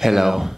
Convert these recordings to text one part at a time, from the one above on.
Hello.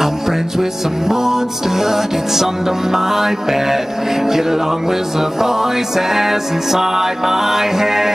I'm friends with some monster that's under my bed. Get along with the voices inside my head.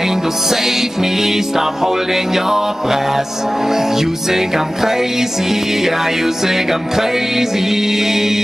Trying to save me? Stop holding your breath. You think I'm crazy? Yeah, you think I'm crazy.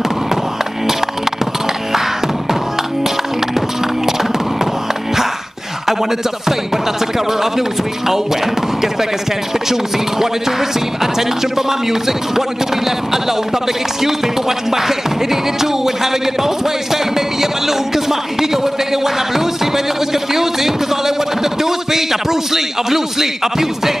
I wanted to fame, but that's a cover of Newsweek. Oh well, guess beggars can't be choosy. Wanted to receive attention from my music. Wanted to be left alone. Public excuse me for watching my cake. It needed two and having it both ways. Fame made me a balloon, cause my ego inflated when I blew sleep. And it was confusing, cause all I wanted to do was beat a Bruce Lee, a Blue Lee, abuse dick.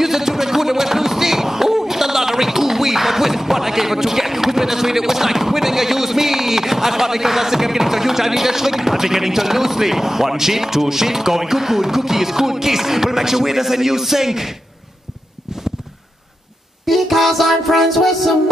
Use it to recruit it with Blue Lee. Ooh, what gave her to get. With bittersweet, it was like winning a use me. I thought because I think I'm getting so huge, I need a shrink. I'm beginning to lose sleep. One sheep, two sheep, going cuckoo and cookies, cool kiss. Will make you weirder than you think. Because I'm friends with some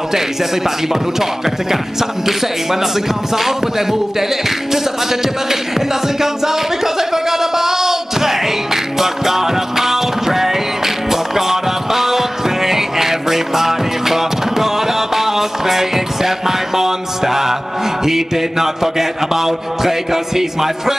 Nowadays, everybody want to talk like they got something to say, but nothing comes out when they move their lips. Just a bunch of gibberish, and nothing comes out because they forgot about Trey. Forgot about Trey. Forgot about Trey. Everybody forgot about Trey except my monster. He did not forget about Trey because he's my friend.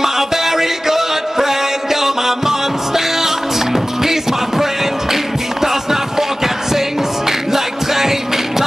My very good friend. You're my monster.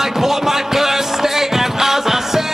Like on my birthday and other things.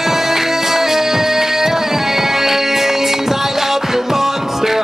I love you, monster.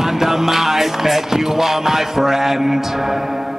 Under my bed, you are my friend.